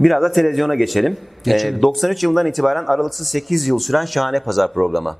Biraz da televizyona geçelim. Geçelim. Ee, 93 yılından itibaren aralıksız 8 yıl süren Şahane Pazar programı.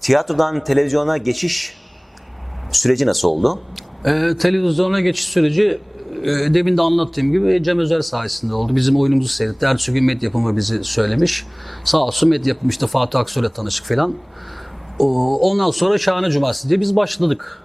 Tiyatrodan televizyona geçiş süreci nasıl oldu? Ee, televizyona geçiş süreci e, demin de anlattığım gibi Cem Özer sayesinde oldu. Bizim oyunumuzu seyretti. Ertesi gün medya yapımı bizi söylemiş. Sağ olsun medya yapımı işte Fatih Aksoy'la tanıştık falan. Ondan sonra Şahane Cumartesi diye biz başladık.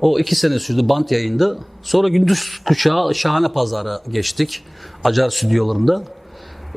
O iki sene sürdü bant yayındı. Sonra gündüz kuşağı Şahane Pazar'a geçtik. Acar stüdyolarında.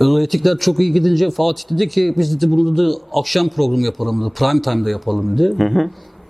Reytingler çok iyi gidince Fatih dedi ki biz dedi bunu dedi akşam programı yapalım dedi. Prime time'da yapalım dedi.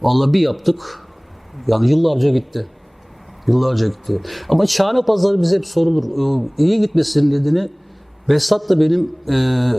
Vallahi bir yaptık. Yani yıllarca gitti. Yıllarca gitti. Ama Şahane Pazarı bize hep sorulur. Ee, iyi gitmesinin nedeni Vesat da benim e,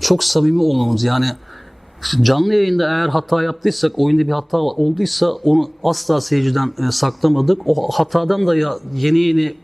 çok samimi olmamız. Yani canlı yayında eğer hata yaptıysak, oyunda bir hata olduysa onu asla seyirciden e, saklamadık. O hatadan da ya yeni yeni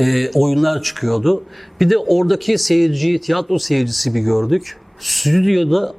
e, oyunlar çıkıyordu. Bir de oradaki seyirciyi tiyatro seyircisi gibi gördük. Stüdyoda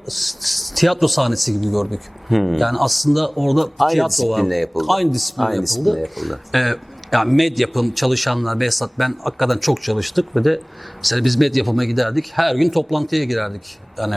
tiyatro sahnesi gibi gördük. Yani aslında orada Hmm. Aynı tiyatro var. yapıldı. Aynı disiplinle Aynı yapıldı. disiplinle yapıldı. Ee, yani med yapım çalışanlar, Behzat ben hakikaten çok çalıştık ve de mesela biz med yapıma giderdik. Her gün toplantıya girerdik. Yani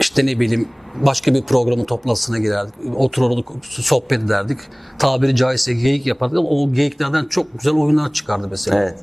işte ne bileyim başka bir programın toplantısına girerdik. Otururduk, sohbet ederdik. Tabiri caizse geyik yapardık ama o geyiklerden çok güzel oyunlar çıkardı mesela. Evet.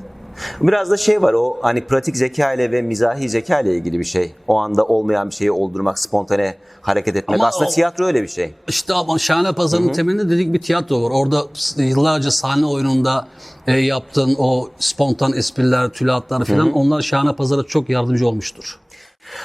Biraz da şey var o hani pratik zeka ile ve mizahi zeka ile ilgili bir şey. O anda olmayan bir şeyi oldurmak, spontane hareket etmek. Ama Aslında o- tiyatro öyle bir şey. İşte ama Şahane Pazarı'nın temelinde dedik bir tiyatro var. Orada yıllarca sahne oyununda e, yaptığın o spontan espriler, tülahatlar falan onlar Şahane Pazar'a çok yardımcı olmuştur.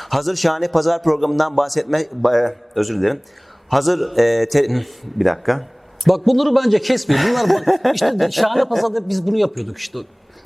Hazır Şahane Pazar programından bahsetme ba- özür dilerim. Hazır e, te- bir dakika. Bak bunları bence kesmiyor. Bunlar bak işte Şahane Pazar'da biz bunu yapıyorduk işte.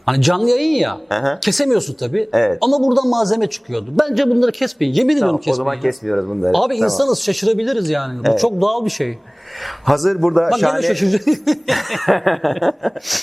Hani canlı yayın ya. Aha. Kesemiyorsun tabii. Evet. Ama buradan malzeme çıkıyordu. Bence bunları kesmeyin. Yemin ediyorum Tamam, kesmeyin. o zaman ya. kesmiyoruz bunları. Abi Tamam. insanız şaşırabiliriz yani. Bu çok doğal bir şey. Hazır burada Bak şahane gene şaşıracak.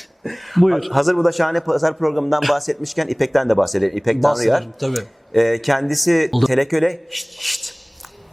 Buyur. hazır burada Şahane Pazar programından bahsetmişken İpek'ten de bahsedelim. İpek Tanrıyar. Tabii. E, kendisi Teleköle şşt, şşt,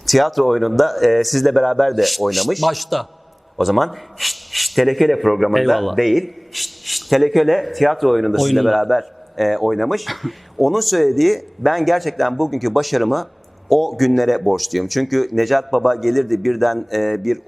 tiyatro oyununda e, sizle beraber de oynamış. Başta. O zaman şşt, şşt, Teleköle programında Eyvallah. değil, şşt, şşt, Teleköle tiyatro oyununda sizle Oyununda. beraber e, oynamış. Onun söylediği ben gerçekten bugünkü başarımı o günlere borçluyum. Çünkü Necat Baba gelirdi birden e, bir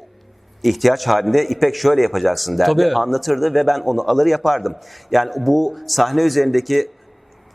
ihtiyaç halinde İpek şöyle yapacaksın derdi. Tabii. Anlatırdı ve ben onu alır yapardım. Yani bu sahne üzerindeki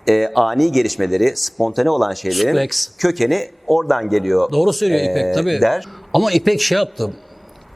e, ani gelişmeleri, spontane olan şeylerin Flex. kökeni oradan geliyor. Doğru söylüyor e, İpek tabii. Der. Ama İpek şey yaptı.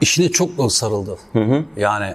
İşine çok sarıldı. Yani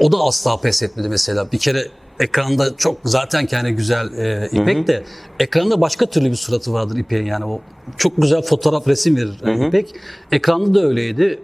o da asla pes etmedi mesela. Bir kere ekranda çok zaten kendi güzel e, İpek de ekranda başka türlü bir suratı vardır İpek'in yani o çok güzel fotoğraf resim verir yani İpek. Ekranda da öyleydi.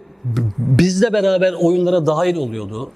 Bizle beraber oyunlara dahil oluyordu.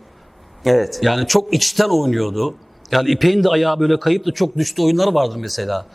Evet. Yani çok içten oynuyordu. Yani İpek'in de ayağı böyle kayıp da çok düştü oyunları vardır mesela.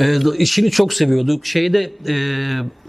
Ee, işini çok seviyorduk. Şeyde e,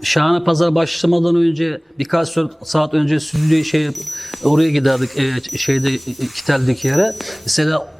Şahane Pazar başlamadan önce birkaç saat önce stüdyoya şey oraya giderdik e, şeyde e, Kitel'deki yere. Mesela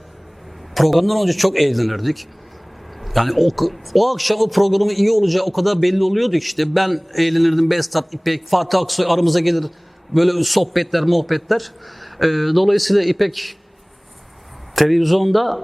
programdan önce çok eğlenirdik. Yani o, o akşam o programı iyi olacağı o kadar belli oluyordu işte. Ben eğlenirdim, Bestat, İpek, Fatih Aksoy aramıza gelir. Böyle sohbetler, muhabbetler. Ee, dolayısıyla İpek televizyonda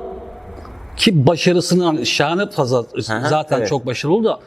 ki başarısını hani şahane pazar zaten evet. çok başarılı da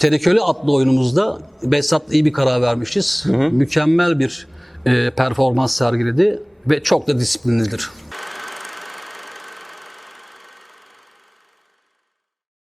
Tereköle adlı oyunumuzda Besat iyi bir karar vermişiz. Mükemmel bir e, performans sergiledi ve çok da disiplinlidir.